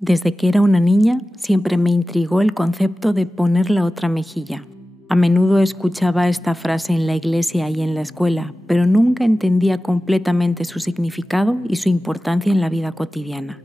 Desde que era una niña siempre me intrigó el concepto de poner la otra mejilla. A menudo escuchaba esta frase en la iglesia y en la escuela, pero nunca entendía completamente su significado y su importancia en la vida cotidiana.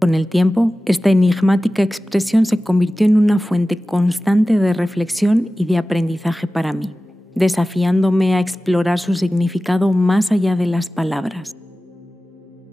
Con el tiempo, esta enigmática expresión se convirtió en una fuente constante de reflexión y de aprendizaje para mí, desafiándome a explorar su significado más allá de las palabras.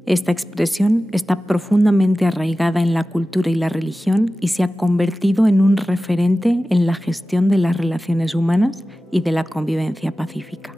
Esta expresión está profundamente arraigada en la cultura y la religión y se ha convertido en un referente en la gestión de las relaciones humanas y de la convivencia pacífica.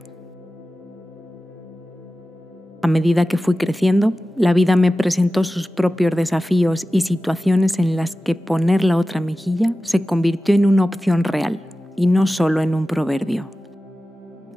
A medida que fui creciendo, la vida me presentó sus propios desafíos y situaciones en las que poner la otra mejilla se convirtió en una opción real y no solo en un proverbio.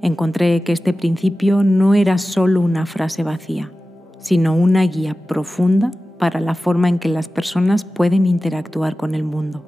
Encontré que este principio no era solo una frase vacía, sino una guía profunda para la forma en que las personas pueden interactuar con el mundo.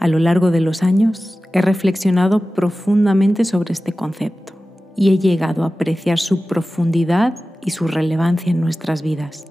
A lo largo de los años he reflexionado profundamente sobre este concepto y he llegado a apreciar su profundidad y su relevancia en nuestras vidas.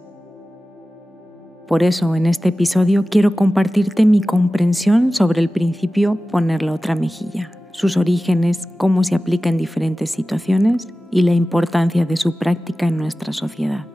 Por eso en este episodio quiero compartirte mi comprensión sobre el principio poner la otra mejilla sus orígenes, cómo se aplica en diferentes situaciones y la importancia de su práctica en nuestra sociedad.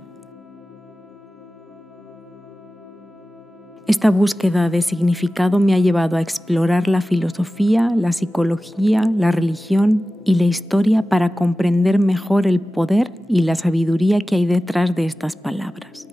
Esta búsqueda de significado me ha llevado a explorar la filosofía, la psicología, la religión y la historia para comprender mejor el poder y la sabiduría que hay detrás de estas palabras.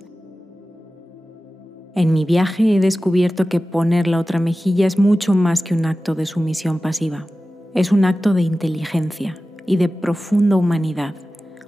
En mi viaje he descubierto que poner la otra mejilla es mucho más que un acto de sumisión pasiva es un acto de inteligencia y de profunda humanidad,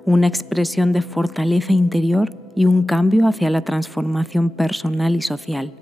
una expresión de fortaleza interior y un cambio hacia la transformación personal y social.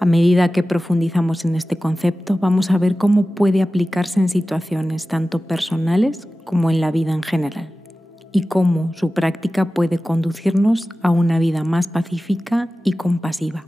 A medida que profundizamos en este concepto, vamos a ver cómo puede aplicarse en situaciones tanto personales como en la vida en general, y cómo su práctica puede conducirnos a una vida más pacífica y compasiva.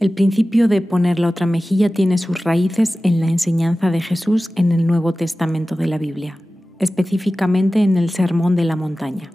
El principio de poner la otra mejilla tiene sus raíces en la enseñanza de Jesús en el Nuevo Testamento de la Biblia, específicamente en el Sermón de la Montaña.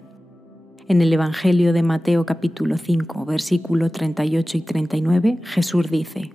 En el Evangelio de Mateo capítulo 5, versículo 38 y 39, Jesús dice,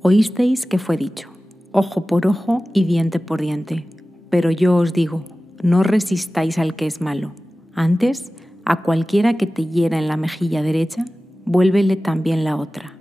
Oísteis que fue dicho, ojo por ojo y diente por diente, pero yo os digo, no resistáis al que es malo. Antes, a cualquiera que te hiera en la mejilla derecha, vuélvele también la otra.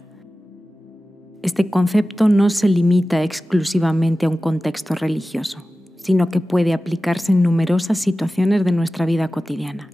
Este concepto no se limita exclusivamente a un contexto religioso, sino que puede aplicarse en numerosas situaciones de nuestra vida cotidiana.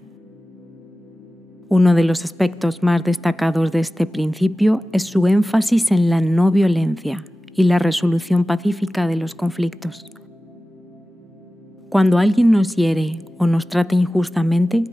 Uno de los aspectos más destacados de este principio es su énfasis en la no violencia y la resolución pacífica de los conflictos. Cuando alguien nos hiere o nos trata injustamente,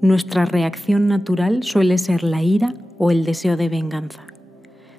nuestra reacción natural suele ser la ira o el deseo de venganza.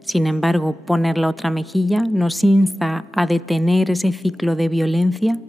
Sin embargo, poner la otra mejilla nos insta a detener ese ciclo de violencia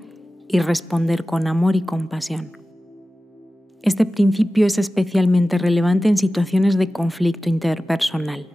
y responder con amor y compasión. Este principio es especialmente relevante en situaciones de conflicto interpersonal.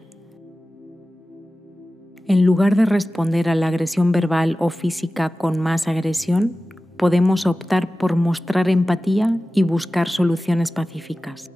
En lugar de responder a la agresión verbal o física con más agresión, podemos optar por mostrar empatía y buscar soluciones pacíficas.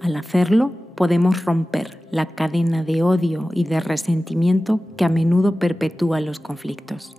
Al hacerlo, podemos romper la cadena de odio y de resentimiento que a menudo perpetúa los conflictos.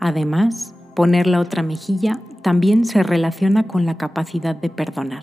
Además, poner la otra mejilla también se relaciona con la capacidad de perdonar.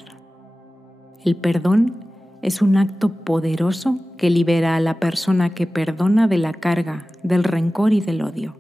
El perdón es un acto poderoso que libera a la persona que perdona de la carga, del rencor y del odio.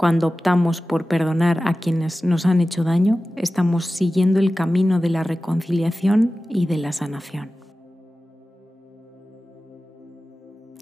Cuando optamos por perdonar a quienes nos han hecho daño, estamos siguiendo el camino de la reconciliación y de la sanación.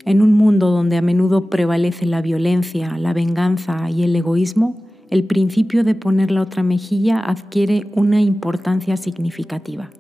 En un mundo donde a menudo prevalece la violencia, la venganza y el egoísmo, el principio de poner la otra mejilla adquiere una importancia significativa.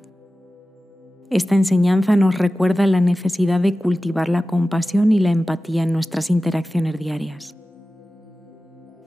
Esta enseñanza nos recuerda la necesidad de cultivar la compasión y la empatía en nuestras interacciones diarias.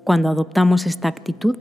Cuando adoptamos esta actitud,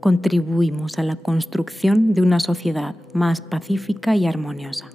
contribuimos a la construcción de una sociedad más pacífica y armoniosa.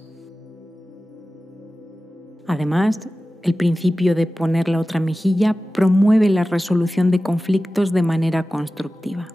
Además, El principio de poner la otra mejilla promueve la resolución de conflictos de manera constructiva.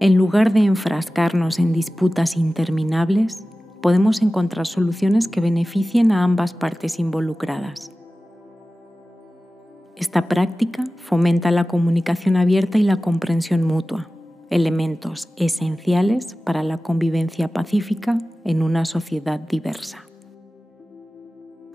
En lugar de enfrascarnos en disputas interminables, podemos encontrar soluciones que beneficien a ambas partes involucradas. Esta práctica fomenta la comunicación abierta y la comprensión mutua, elementos esenciales para la convivencia pacífica en una sociedad diversa.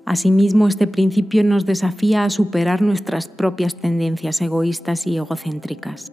Asimismo, este principio nos desafía a superar nuestras propias tendencias egoístas y egocéntricas.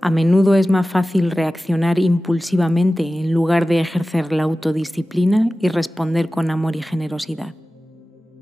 A menudo es más fácil reaccionar impulsivamente en lugar de ejercer la autodisciplina y responder con amor y generosidad.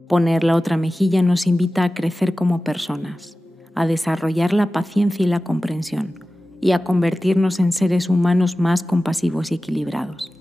Poner la otra mejilla nos invita a crecer como personas, a desarrollar la paciencia y la comprensión y a convertirnos en seres humanos más compasivos y equilibrados.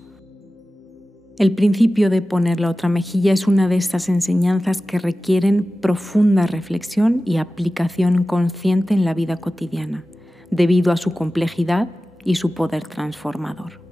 El principio de poner la otra mejilla es una de estas enseñanzas que requieren profunda reflexión y aplicación consciente en la vida cotidiana, debido a su complejidad y su poder transformador.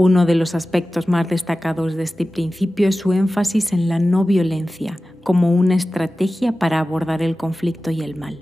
Uno de los aspectos más destacados de este principio es su énfasis en la no violencia como una estrategia para abordar el conflicto y el mal.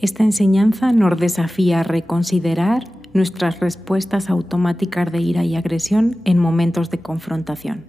Esta enseñanza nos desafía a reconsiderar nuestras respuestas automáticas de ira y agresión en momentos de confrontación.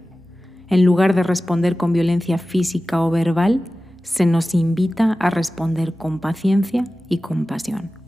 En lugar de responder con violencia física o verbal, se nos invita a responder con paciencia y compasión.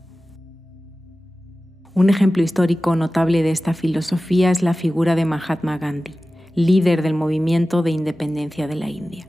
Un ejemplo histórico notable de esta filosofía es la figura de Mahatma Gandhi, líder del movimiento de independencia de la India.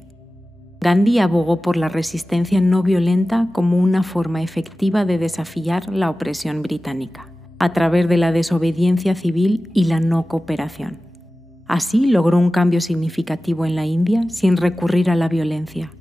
Gandhi abogó por la resistencia no violenta como una forma efectiva de desafiar la opresión británica a través de la desobediencia civil y la no cooperación. Así logró un cambio significativo en la India sin recurrir a la violencia.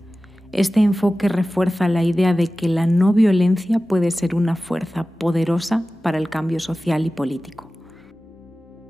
Este enfoque refuerza la idea de que la no violencia puede ser una fuerza poderosa para el cambio social y político.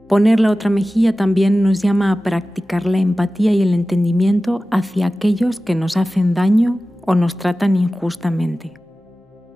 Poner la otra mejilla también nos llama a practicar la empatía y el entendimiento hacia aquellos que nos hacen daño o nos tratan injustamente.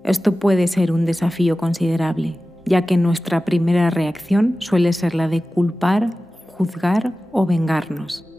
Esto puede ser un desafío considerable, ya que nuestra primera reacción suele ser la de culpar, juzgar o vengarnos.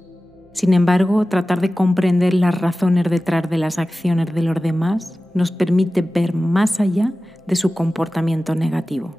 Sin embargo, tratar de comprender las razones detrás de las acciones de los demás nos permite ver más allá de su comportamiento negativo.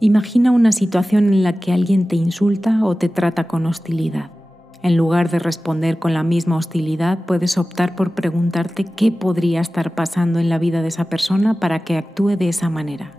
Imagina una situación en la que alguien te insulta o te trata con hostilidad. En lugar de responder con la misma hostilidad, puedes optar por preguntarte qué podría estar pasando en la vida de esa persona para que actúe de esa manera.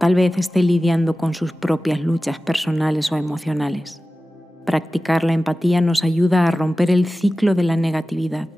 Tal vez esté lidiando con sus propias luchas personales o emocionales. Practicar la empatía nos ayuda a romper el ciclo de la negatividad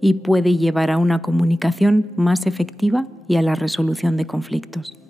y puede llevar a una comunicación más efectiva y a la resolución de conflictos.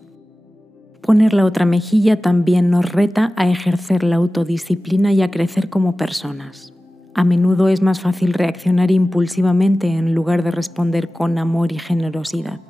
Poner la otra mejilla también nos reta a ejercer la autodisciplina y a crecer como personas. A menudo es más fácil reaccionar impulsivamente en lugar de responder con amor y generosidad.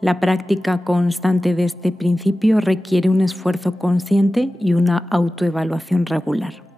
La práctica constante de este principio requiere un esfuerzo consciente y una autoevaluación regular.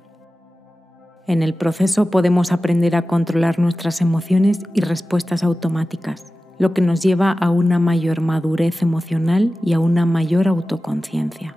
En el proceso podemos aprender a controlar nuestras emociones y respuestas automáticas, lo que nos lleva a una mayor madurez emocional y a una mayor autoconciencia.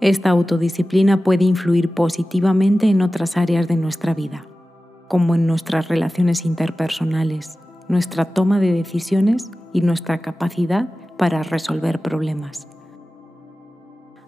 Esta autodisciplina puede influir positivamente en otras áreas de nuestra vida, como en nuestras relaciones interpersonales, nuestra toma de decisiones y nuestra capacidad para resolver problemas.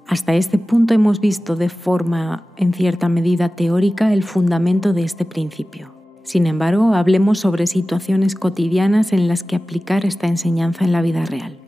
Hasta este punto hemos visto de forma en cierta medida teórica el fundamento de este principio. Sin embargo, hablemos sobre situaciones cotidianas en las que aplicar esta enseñanza en la vida real.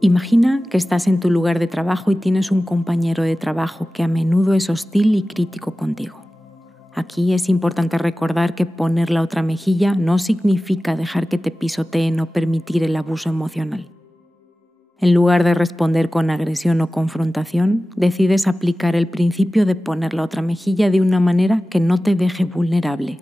Imagina que estás en tu lugar de trabajo y tienes un compañero de trabajo que a menudo es hostil y crítico contigo. Aquí es importante recordar que poner la otra mejilla no significa dejar que te pisoteen o permitir el abuso emocional. En lugar de responder con agresión o confrontación, decides aplicar el principio de poner la otra mejilla de una manera que no te deje vulnerable.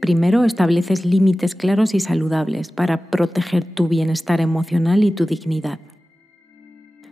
Primero estableces límites claros y saludables para proteger tu bienestar emocional y tu dignidad.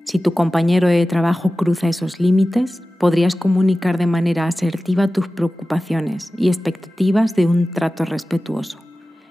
Si tu compañero de trabajo cruza esos límites, podrías comunicar de manera asertiva tus preocupaciones y expectativas de un trato respetuoso.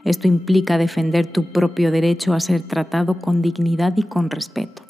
Esto implica defender tu propio derecho a ser tratado con dignidad y con respeto,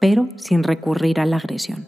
pero sin recurrir a la agresión.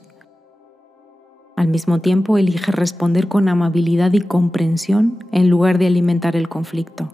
Al mismo tiempo, elige responder con amabilidad y comprensión en lugar de alimentar el conflicto.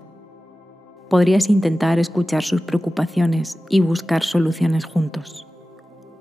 Podrías intentar escuchar sus preocupaciones y buscar soluciones juntos.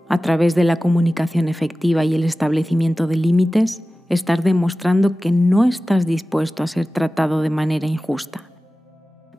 A través de la comunicación efectiva y el establecimiento de límites, estás demostrando que no estás dispuesto a ser tratado de manera injusta,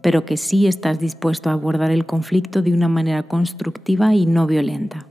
pero que sí estás dispuesto a abordar el conflicto de una manera constructiva y no violenta.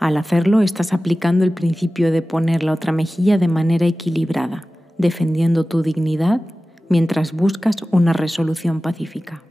Al hacerlo, estás aplicando el principio de poner la otra mejilla de manera equilibrada, defendiendo tu dignidad mientras buscas una resolución pacífica.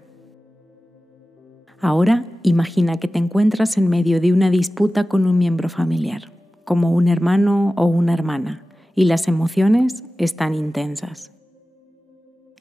Ahora imagina que te encuentras en medio de una disputa con un miembro familiar, como un hermano o una hermana, y las emociones están intensas.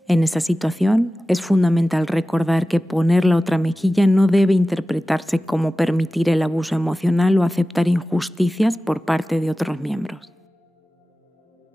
En esa situación es fundamental recordar que poner la otra mejilla no debe interpretarse como permitir el abuso emocional o aceptar injusticias por parte de otros miembros.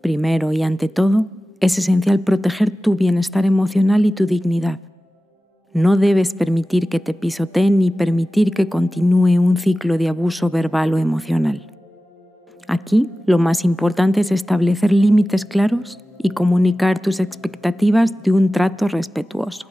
Primero y ante todo, es esencial proteger tu bienestar emocional y tu dignidad. No debes permitir que te pisoteen ni permitir que continúe un ciclo de abuso verbal o emocional. Aquí lo más importante es establecer límites claros y comunicar tus expectativas de un trato respetuoso.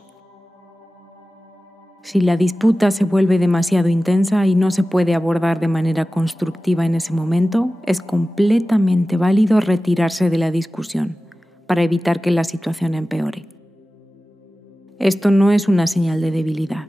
Si la disputa se vuelve demasiado intensa y no se puede abordar de manera constructiva en ese momento, es completamente válido retirarse de la discusión para evitar que la situación empeore. Esto no es una señal de debilidad,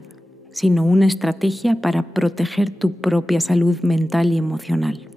sino una estrategia para proteger tu propia salud mental y emocional.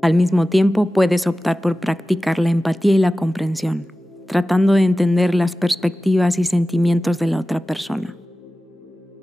Al mismo tiempo, puedes optar por practicar la empatía y la comprensión, tratando de entender las perspectivas y sentimientos de la otra persona.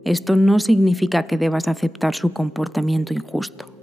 Esto no significa que debas aceptar su comportamiento injusto,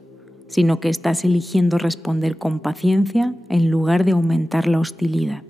sino que estás eligiendo responder con paciencia en lugar de aumentar la hostilidad.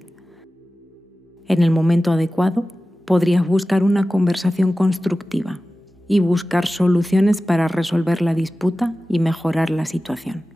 En el momento adecuado, podrías buscar una conversación constructiva y buscar soluciones para resolver la disputa y mejorar la situación.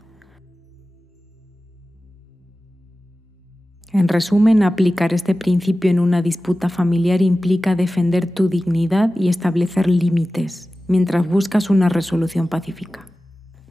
En resumen, aplicar este principio en una disputa familiar implica defender tu dignidad y establecer límites mientras buscas una resolución pacífica.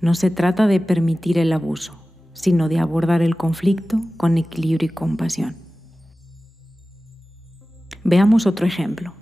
No se trata de permitir el abuso, sino de abordar el conflicto con equilibrio y compasión. Veamos otro ejemplo.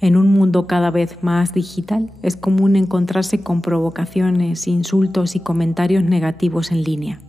En un mundo cada vez más digital, es común encontrarse con provocaciones, insultos y comentarios negativos en línea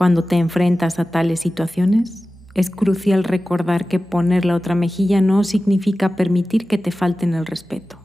cuando te enfrentas a tales situaciones, es crucial recordar que poner la otra mejilla no significa permitir que te falten el respeto.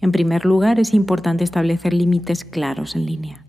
En primer lugar, es importante establecer límites claros en línea.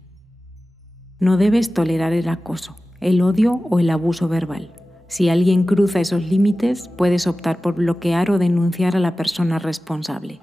No debes tolerar el acoso, el odio o el abuso verbal. Si alguien cruza esos límites, puedes optar por bloquear o denunciar a la persona responsable,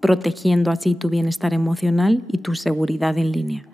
protegiendo así tu bienestar emocional y tu seguridad en línea.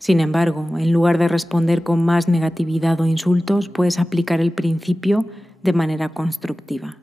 Sin embargo, en lugar de responder con más negatividad o insultos, puedes aplicar el principio de manera constructiva.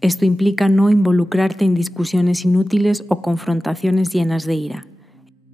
Esto implica no involucrarte en discusiones inútiles o confrontaciones llenas de ira.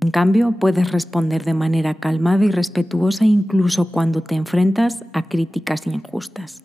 En cambio, puedes responder de manera calmada y respetuosa incluso cuando te enfrentas a críticas injustas.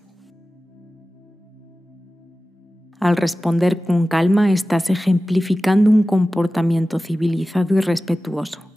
Al responder con calma estás ejemplificando un comportamiento civilizado y respetuoso.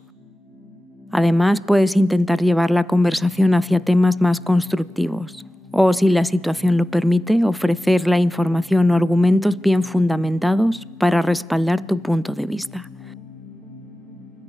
Además, puedes intentar llevar la conversación hacia temas más constructivos o, si la situación lo permite, ofrecer la información o argumentos bien fundamentados para respaldar tu punto de vista.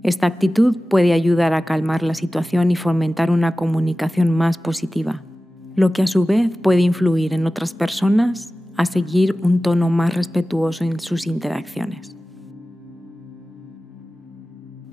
Esta actitud puede ayudar a calmar la situación y fomentar una comunicación más positiva, lo que a su vez puede influir en otras personas a seguir un tono más respetuoso en sus interacciones.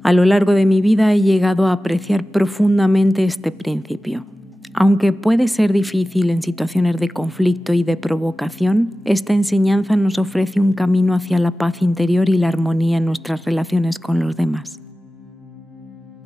A lo largo de mi vida he llegado a apreciar profundamente este principio. Aunque puede ser difícil en situaciones de conflicto y de provocación, esta enseñanza nos ofrece un camino hacia la paz interior y la armonía en nuestras relaciones con los demás.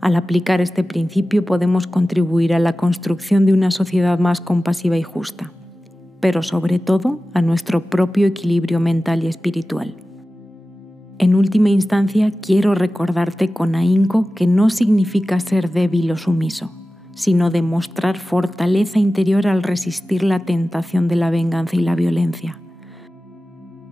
Al aplicar este principio podemos contribuir a la construcción de una sociedad más compasiva y justa, pero sobre todo a nuestro propio equilibrio mental y espiritual. En última instancia, quiero recordarte con ahínco que no significa ser débil o sumiso, sino demostrar fortaleza interior al resistir la tentación de la venganza y la violencia.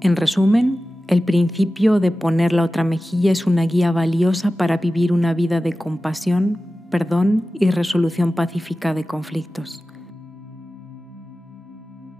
En resumen, El principio de poner la otra mejilla es una guía valiosa para vivir una vida de compasión, perdón y resolución pacífica de conflictos.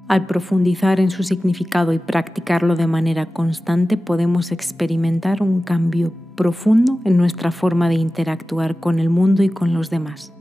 Al profundizar en su significado y practicarlo de manera constante podemos experimentar un cambio profundo en nuestra forma de interactuar con el mundo y con los demás.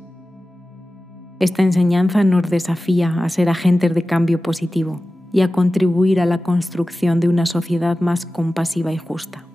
Esta enseñanza nos desafía a ser agentes de cambio positivo y a contribuir a la construcción de una sociedad más compasiva y justa.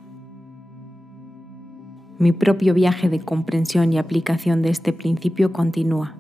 Mi propio viaje de comprensión y aplicación de este principio continúa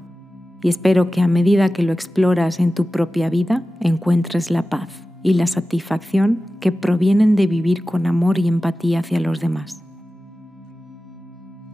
y espero que a medida que lo exploras en tu propia vida encuentres la paz y la satisfacción que provienen de vivir con amor y empatía hacia los demás.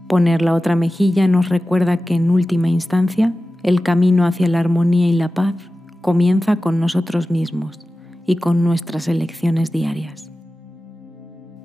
Poner la otra mejilla nos recuerda que en última instancia el camino hacia la armonía y la paz comienza con nosotros mismos y con nuestras elecciones diarias.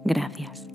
Gracias.